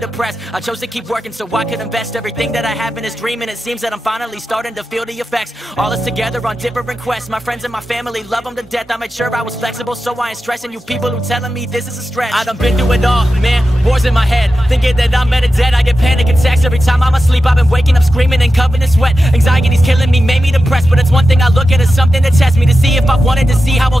depressed. I chose to keep working so I could invest everything that I have in this dream And it seems that I'm finally starting to feel the effects. All is together on different quests. My friends and my family love them to death. I made sure I was flexible so I ain't stressing. You people who telling me this is a stretch. I done been through it all, man, wars in my head. Thinking that I'm better dead I get panic attacks every time I'm asleep I've been waking up screaming and covered in sweat. Anxiety's killing me, made me depressed But it's one thing I look at as something to test me To see if I wanted to see how I'll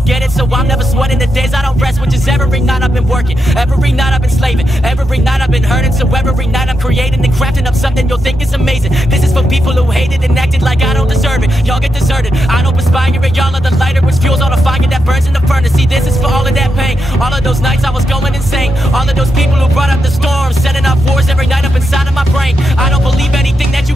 get it. So I'm never sweating the days I don't rest Which is every night I've been working. Every night I've been slaving. Every night I've been hurting So every night I'm creating and crafting up something you'll think is amazing. This is for people who hated and acted like I don't deserve it. Y'all get deserted, I don't perspire it. Y'all are the lighter which fuels all the fire that burns in the furnace. See this is for all of that pain. All of those nights I was going insane. All of those people who brought up the storm Setting off wars every night up inside of my brain. I don't believe anything that you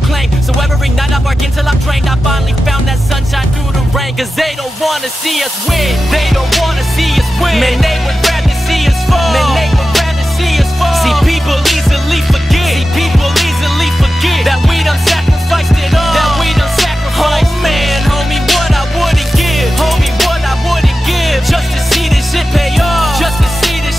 claim. So every night I bark until I'm drained. I finally found that sunshine through the rain. Cause they don't wanna see us win. They don't wanna see us win. Man, they would rather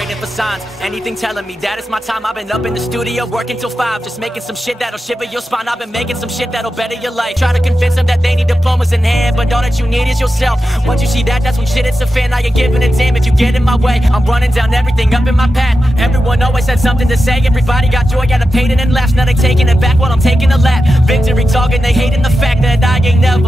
waiting for signs. Anything telling me that it's my time. I've been up in the studio working till five Just making some shit that'll shiver your spine. I've been making some shit that'll better your life. Try to convince them that they need diplomas in hand But all that you need is yourself. Once you see that, that's when shit hits a fan. I ain't giving a damn if you get in my way. I'm running down everything up in my path. Everyone always had something to say. Everybody got joy out of pain and laughs Now they taking it back while I'm taking a lap. Victory talking, they hating the fact that I ain't never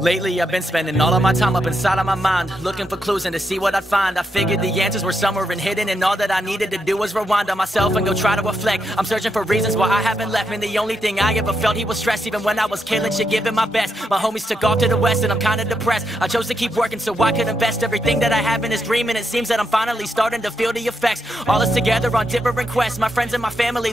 Lately, I've been spending all of my time up inside of my mind, looking for clues and to see what I'd find. I figured the answers were somewhere and hidden, and all that I needed to do was rewind on myself and go try to reflect. I'm searching for reasons why I haven't left, and the only thing I ever felt he was stressed, even when I was killing shit, giving my best. My homies took off to the west, and I'm kinda depressed. I chose to keep working so I could invest everything that I have in this dream, and it seems that I'm finally starting to feel the effects. All is together on different quests. My friends and my family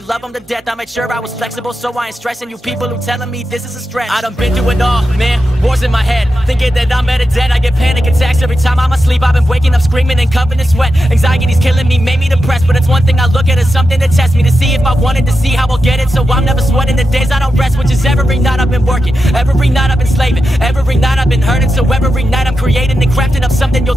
love them to death. I made sure I was flexible so I ain't stressing you people who telling me this is a stretch. I done been through it all, man. Wars in my head, thinking that I'm better dead. I get panic attacks every time I'm asleep. I've been waking up screaming and covered in sweat. Anxiety's killing me, made me depressed. But it's one thing I look at as something to test me to see if I wanted to see how I'll get it. So I'm never sweating the days I don't rest, which is every night I've been working. Every night I've been slaving. Every night I've been hurting. So every night I'm creating and crafting up something you'll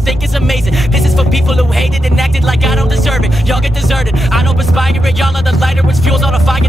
think is amazing. This is for people who hated and acted like I don't deserve it. Y'all get deserted. I don't perspire it. Y'all are the lighter which fuels all the fire